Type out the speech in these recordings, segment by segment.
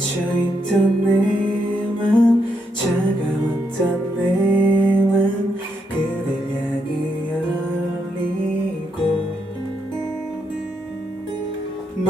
닫혀있던 내맘 차가웠던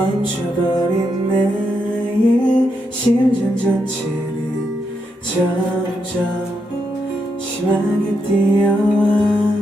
멈춰버린 나의 심장 전체는 점점 심하게 뛰어와.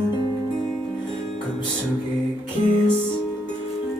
꿈속의 키스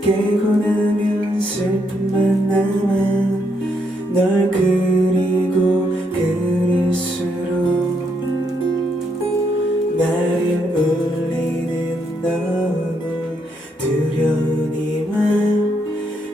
깨고 나면 슬픔만 남아. 널 그리고 그릴수록 나를 울리는 너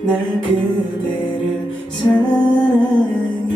이맘날 그대를 사랑해.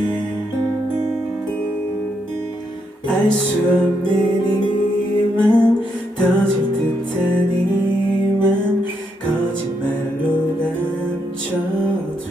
알 수 없는 이맘 터질 듯한 이맘 거짓말로 감춰도.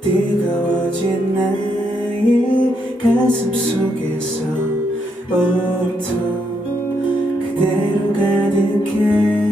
뜨거워진 나의 가슴 속에서 온통 그대로 가득해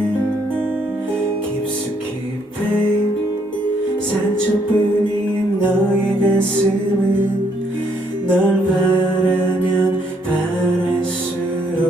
가슴은 널 바라면 바랄수록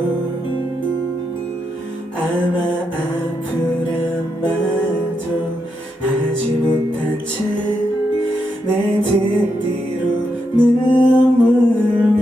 아마 아프란 말도 하지 못한 채내 등 뒤로 눈물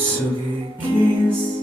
꿈속의 키스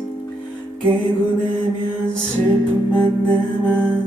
깨고 나면 슬픔만 남아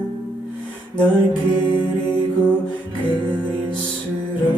널 그리고 그릴수록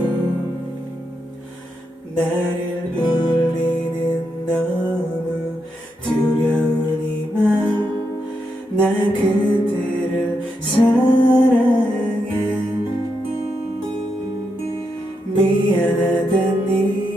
나를 울리는 너무 두려운 이맘나 그대를 사랑해 미안하단 이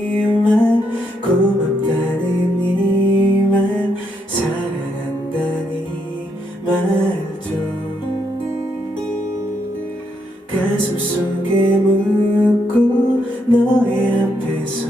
가슴 속에 묻고 너의 앞에서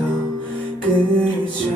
그저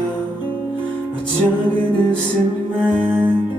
어쩌은 웃음만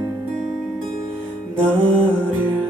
너를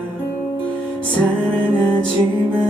사랑하지만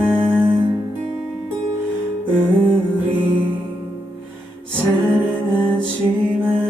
우리 사랑하지만